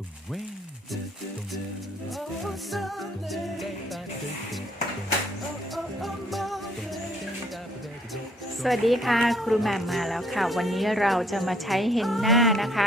สวัสดีค่ะ ครูแหม่มมาแล้วค่ะ วันนี้เราจะมาใช้เฮนน่านะคะ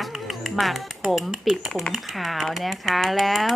หมักผมปิดผมขาวนะคะ แล้ว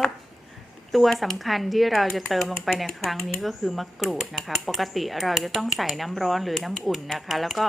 ตัวสำคัญที่เราจะเติมลงไปในครั้งนี้ก็คือมะกรูดนะคะ ปกติเราจะต้องใส่น้ำร้อนหรือน้ำอุ่นนะคะ แล้วก็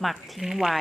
หมักทิ้งไว้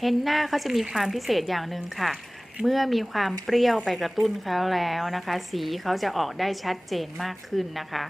เฮนน่าเขาจะมีความพิเศษอย่างหนึ่งค่ะเเมื่อมีความเปรี้ยวไปกระตุ้นเขาแล้วนะคะ สีเขาจะออกได้ชัดเจนมากขึ้นนะคะ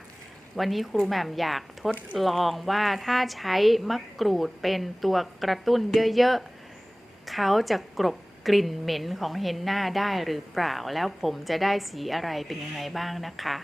วันนี้ครูแหม่มอยากทดลองว่าถ้าใช้มะกรูดเป็นตัวกระตุ้นเยอะๆเขาจะกรบกลิ่นเหม็นของเฮนน่าได้หรือเปล่า แล้วผมจะได้สีอะไรเป็นยังไงบ้างนะคะ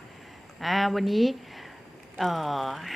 อ่าวันนี้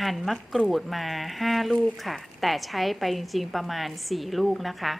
หั่นมะกรูดมา 5 ลูกค่ะ แต่ใช้ไปจริงๆประมาณ 4 ลูกนะคะ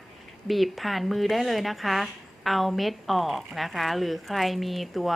บีบผ่านมือได้เลยนะคะ เอาเม็ดออกนะคะ หรือใครมีตัว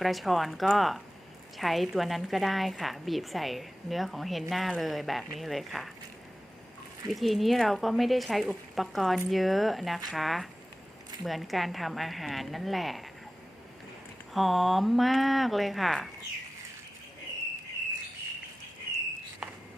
กระชอนก็ใช้ตัวนั้นก็ได้ค่ะ บีบใส่เนื้อของเฮนน่าเลยแบบนี้เลยค่ะ วิธีนี้เราก็ไม่ได้ใช้อุปกรณ์เยอะนะคะ เหมือนการทำอาหารนั่นแหละ หอมมากเลยค่ะ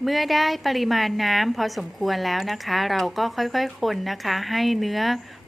เมื่อได้ปริมาณน้ำพอสมควรแล้วนะคะ เราก็ค่อยๆคนนะคะ ให้เนื้อ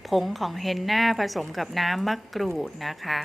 ผงของเฮนน่าผสมกับน้ำมะกรูดนะคะ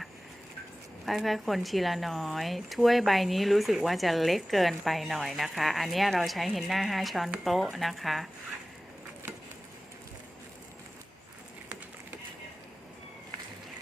ค่อยๆคนทีละน้อย ถ้วยใบนี้รู้สึกว่าจะเล็กเกินไปหน่อยนะคะ อันนี้เราใช้เฮนน่า5 ช้อนโต๊ะนะคะ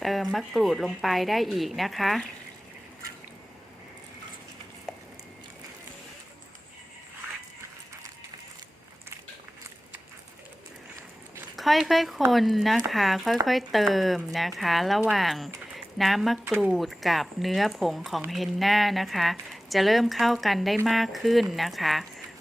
เติมมะกรูดลงไปได้อีกนะคะ ค่อยๆคนนะคะ ค่อยๆเติมนะคะ ระหว่างน้ำมะกรูดกับเนื้อผงของเฮนน่านะคะ จะเริ่มเข้ากันได้มากขึ้นนะคะ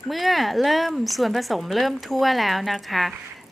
เมื่อเริ่มส่วนผสมเริ่มทั่วแล้วนะคะ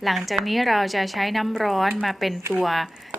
หลังจากนี้เราจะใช้น้ำร้อนมาเป็นตัว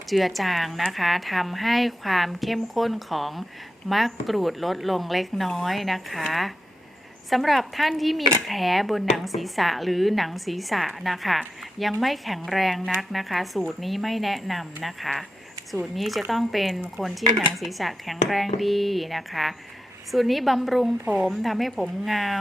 เจือจางนะคะทำให้ความเข้มข้นของมะกรูดลดลงเล็กน้อยนะคะ สำหรับท่านที่มีแผลบนหนังศีรษะหรือหนังศีรษะนะคะ ยังไม่แข็งแรงนักนะคะ สูตรนี้ไม่แนะนำนะคะ สูตรนี้จะต้องเป็นคนที่หนังศีรษะแข็งแรงดีนะคะ สูตรนี้บำรุงผมทำให้ผมเงา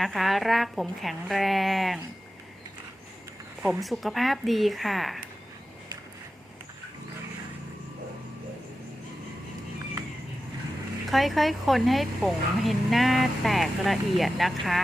นะคะ รากผมแข็งแรง ผมสุขภาพดีค่ะ ค่อยๆ คนให้ผงเฮนน่าแตกละเอียดนะคะ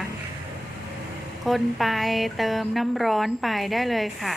คนไปเติมน้ำร้อนไปได้เลยค่ะ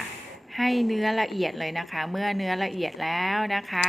ให้เนื้อละเอียดเลยนะคะ เมื่อเนื้อละเอียดแล้วนะคะ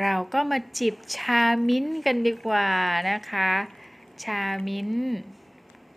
เราก็มาจิบชามิ้นกันดีกว่านะคะ ชามิ้น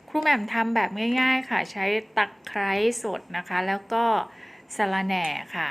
ครูแหม่มทำแบบง่าย ๆค่ะ ใช้ตะไคร้สดนะคะ แล้วก็สะระแหน่ค่ะ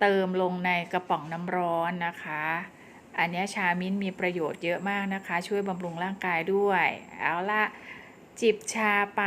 เติมลงในกระป๋องน้ำร้อนนะคะ อันนี้ชามิ้นมีประโยชน์เยอะมากนะคะ ช่วยบำรุงร่างกายด้วย เอาละจิบชาไป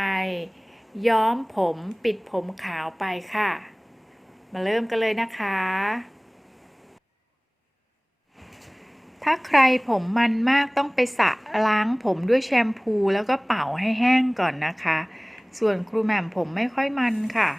ย้อมผมปิดผมขาวไปค่ะ มาเริ่มกันเลยนะคะ ถ้าใครผมมันมากต้องไปสระล้างผมด้วยแชมพูแล้วก็เป่าให้แห้งก่อนนะคะ ส่วนครูแหม่มผมไม่ค่อยมันค่ะ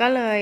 ก็เลย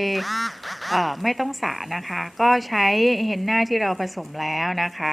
เไม่ต้องสระนะคะ ก็ใช้เฮนน่าที่เราผสมแล้วนะคะ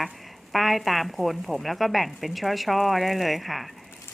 ป้ายตามโคนผมแล้วก็แบ่งเป็นช่อๆได้เลยค่ะ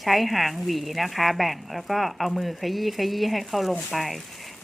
ใช้หางหวีนะคะ แบ่งแล้วก็เอามือขยี้ขยี้ให้เข้าลงไป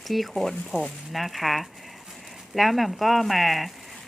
ที่โคนผมนะคะ แล้วแม่มก็มา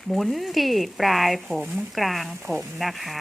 หมุนที่ปลายผมกลางผมนะคะ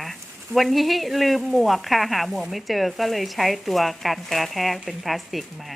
วันนี้ลืมหมวกค่ะ หาหมวกไม่เจอก็เลยใช้ตัวกันกระแทกเป็นพลาสติกมา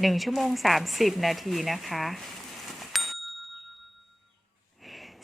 1 ชั่วโมง 30 นาทีนะคะ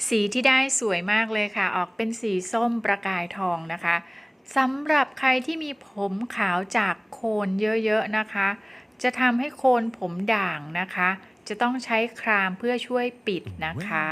สีที่ได้สวยมากเลยค่ะ ออกเป็นสีส้มประกายทองนะคะสำหรับใครที่มีผมขาวจากโคนเยอะๆนะคะ จะทำให้โคนผมด่างนะคะ จะต้องใช้ครามเพื่อช่วยปิดนะคะ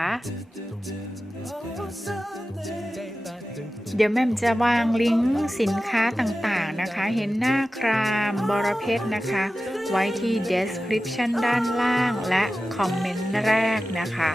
เดี๋ยวแม่มจะวางลิงก์สินค้าต่างๆนะคะ เห็นหน้าครามบรเพชรนะคะ ไว้ที่ description ด้านล่างและคอมเมนต์แรกนะคะ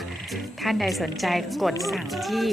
ท่านใดสนใจกดสั่งที่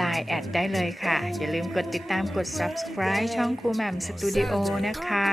Line แอดได้เลยค่ะ อย่าลืมกดติดตามกด subscribe ช่องครูแหม่มสตูดิโอนะคะ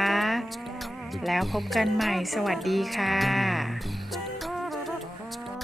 แล้วพบกันใหม่สวัสดีค่ะ